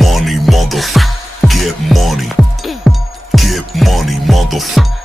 money, motherfucker. Get money. Get money, motherfucker.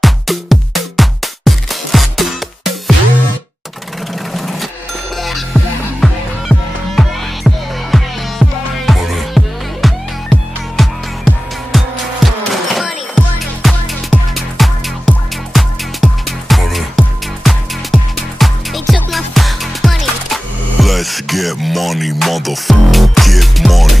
Get money, motherfucker. Get money.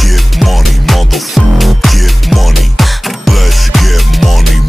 Get money, motherfucker. Get money. Let's get money.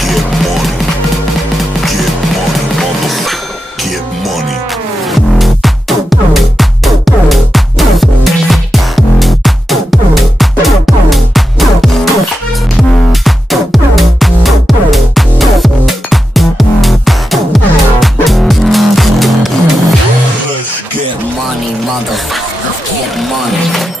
money, motherfucker, get money.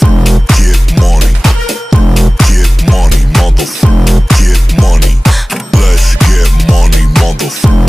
get money. Get money, motherfucker, get money. Let's get money, motherfucker.